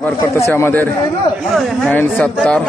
ব্যবহার করতেছে আমাদের নাইন সাত্তার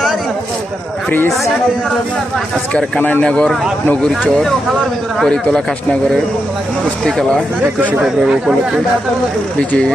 ফ্রিজ, আজকের কানাইনগর নগরী চর করিতলা কুস্তি খেলা, একুশে ফেব্রুয়ারি উপলক্ষে বিজয়ী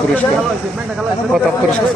পুরস্কার কত পুরস্কার।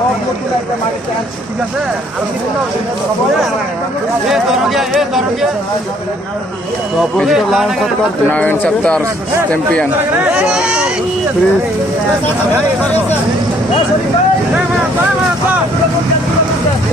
নারায়ণ সত্তার চ্যাম্পিয়ন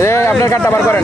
এ আপনার কার্ডটা বার করেন।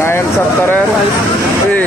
নাইন সত্তরের ফ্রি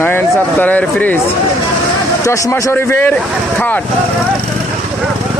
নাইন সত্তরের ফ্রিজ চশমা শরীফের খাট।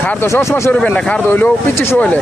খাট তো চশমা শরীফের না খাট তো হইল পিচ্ছি হইলে।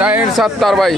নারায়ণ সত্তার ভাই।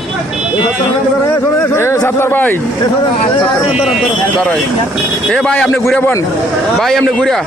সত্তর ভাই। এ ভাই। আপনি ঘুরে বোন। ভাই, আপনি ঘুরিয়া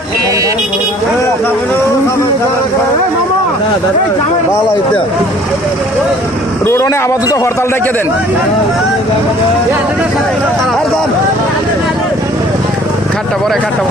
রোড অনেক আপাতত হরতাল ডেকে দেন। খাটটা পরে খাটটা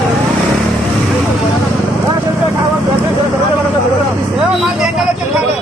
পরে।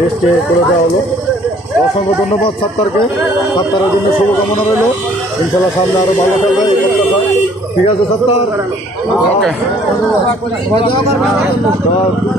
রেস্টে করে দেওয়া হলো অসংখ্য ধন্যবাদ সাত্তারকে সাত্তারের জন্য শুভকামনা রইল ইনশাল্লাহ সামনে আরও ভালো খেলবে। ঠিক আছে সত্তার ওকে।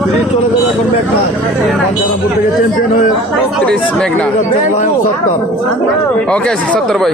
ফ্রিজ চলে যাবে এখন মেঘনায় বাঞ্ছারামপুর থেকে চ্যাম্পিয়ন হয়ে ত্রিশ মেঘনা। যাচ্ছেন ওকে সত্তর ভাই।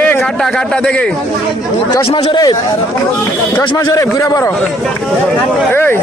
এ খাটটা খাটটা দেখে। চশমা শরীফ চশমা শরীফ ঘুরে বড় এই।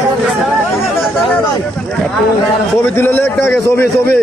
ছবি তুলে লেখটা আগে ছবি ছবি।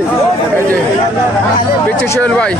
এই যে পিচ্ছি সোহেল ভাই।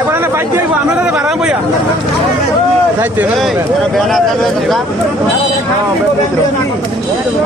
এবার বাইক দিয়ে আমরা তাদের বাড়াম বইয়া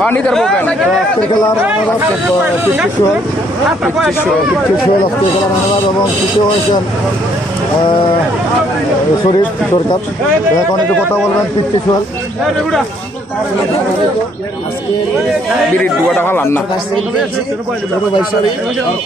পানি তার বলবেন আজকের খেলার সোহেল পিচ্ছি সোহেল আজকের খেলার রানার এবং তৃতীয় হয়েছেন শরীফ সরকার এখন একটু কথা বলবেন পিচ্ছি সোহেল। বিড়ির দুয়াটা ভালো না।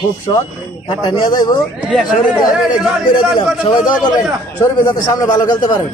খুব শখ। হাতটা নিয়ে যাইবো। শরীরে আমি এটা গিফট করে দিলাম। সবাই দোয়া করবেন শরীরে যাতে সামনে ভালো খেলতে পারে।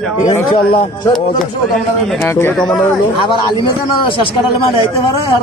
শুভকামনা রইল আবার আলিমে যেন শেষ কাটালে মানে আইতে পারে আর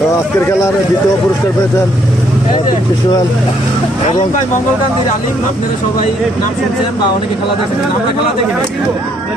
তো আজকের খেলার দ্বিতীয় পুরস্কার পেয়েছেন আহ, এবং ভাই মঙ্গলকান্তির আলিম আপনারা সবাই নাম শুনছেন বা অনেকে খেলা দেখছেন আমরা খেলা দেখি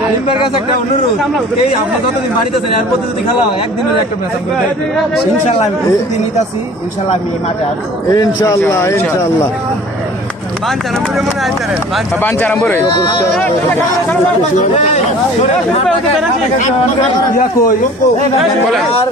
আলিমের কাছে একটা অনুরোধ এই আমরা যতদিন বাড়িতে আছেন এর যদি খেলা হয় একদিনের একটা ম্যাচ আমরা ইনশাআল্লাহ ইনশাল্লাহ আমি প্রস্তুতি নিতেছি ইনশাআল্লাহ আমি মাঠে আসব। ইনশাল্লাহ ইনশাল্লাহ পাঁচ নম্বর বলেন।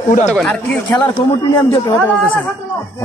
কতক্ষণ? আর কি খেলার কমিটি নিয়ে আমি যে কথা বলতেছি।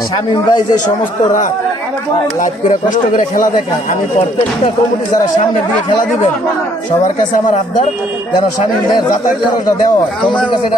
শামীম ভাই যে সমস্ত রাত লাইভ করে কষ্ট করে খেলা দেখা আমি প্রত্যেকটা কমিটি যারা সামনের দিকে খেলা দিবেন সবার কাছে আমার আবদার যেন শামীম ভাইয়ের যাতায়াত খরচটা দেওয়া হয়। কমিটির কাছে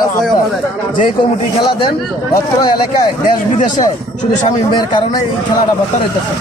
যে কমিটি খেলা দেন অত্র এলাকায় দেশ বিদেশে শুধু শামীম ভাইয়ের কারণে এই খেলাটা বছর হইতেছে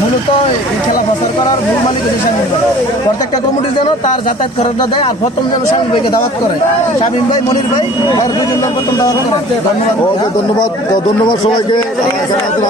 মূলত এই খেলা বছর করার মূল মালিক হচ্ছে শামীম ভাই প্রত্যেকটা কমিটি যেন তার যাতায়াত খরচটা দেয় আর প্রথম যেন শামীম ভাইকে দাওয়াত করে। শামীম ভাই মনির ভাই আর দুজন প্রথম দাওয়াত করে। ধন্যবাদ। ধন্যবাদ। ধন্যবাদ সবাইকে।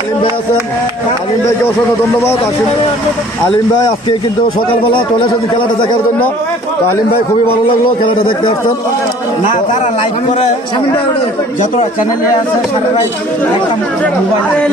আলিম ভাই আছেন। আলিম ভাইকে অসংখ্য ধন্যবাদ। আসিম আলিম ভাই, আজকে কিন্তু সকালবেলা চলে এসেছেন খেলাটা দেখার জন্য। তো আলিম ভাই খুবই ভালো লাগল খেলাটা দেখতে আসছেন। না তারা লাইক করে যত চ্যানেলে আছে সবাই একটা মোবাইল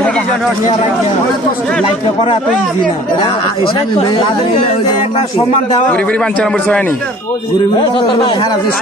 লাইক করে এত ইজি না। সম্মান দেওয়া। ঘুরি ফিরি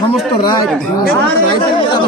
সমস্ত রাইট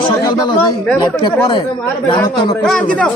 সকালবেলা লাইকটা করে আমার তো অনেক কষ্ট হয়।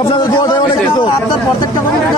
আপনাদের দোয়াটাই অনেক কিছু। প্রত্যেকটা কমিটির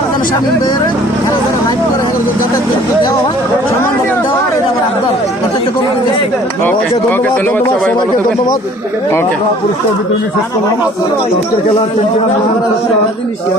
যেন হাইট করে যাতে দেওয়া হয় সম্মান দেওয়া হয় এটা আমার আবদার। প্রত্যেকটা কমিটির ওকে ওকে ওকে ধন্যবাদ ধন্যবাদ ধন্যবাদ সবাই ভালো সবাইকে ধন্যবাদ। ওকে পুরস্কার বিতরণী শেষ করলাম। আজকের খেলার চ্যাম্পিয়ন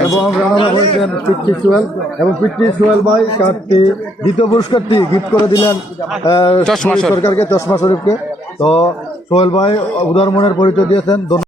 এবং রানার হয়েছেন কার্ডটি দ্বিতীয় পুরস্কারটি গিফট করে দিলেন। সরকারকে চশমা শরীফকে। তো সোহেল ভাই উদার মনের পরিচয় দিয়েছেন।